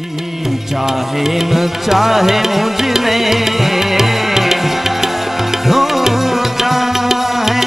ઈ ચાહે ન ચાહે મુझને ઓ ચાહે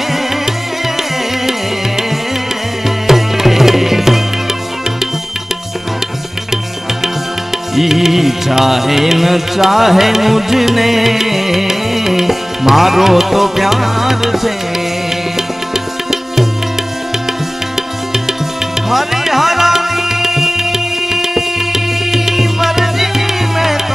ઈ ચાહે ન ચાહે મુझને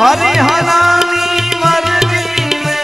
હરિહરાની મરજી છે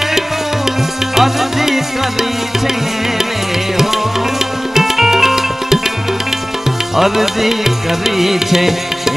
અરજી કરી છે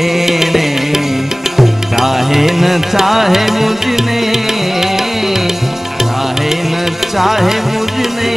એને ચાહે ન ચાહે મુજને, ચાહે ન ચાહે મુજને.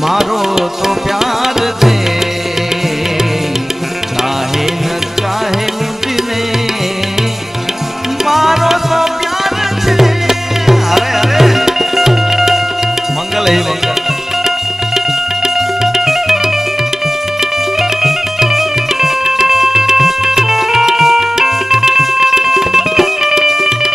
મારો તો પ્યાર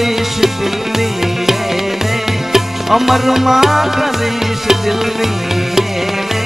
કરીશ દિલની એને અમરમાં કરીશ દિલની એને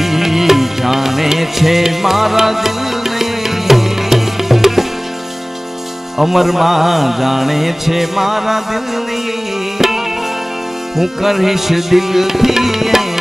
ઈ જાણે છે મારા દિલને અમરમાં જાણે છે મારા દિલની હું કરીશ દિલથી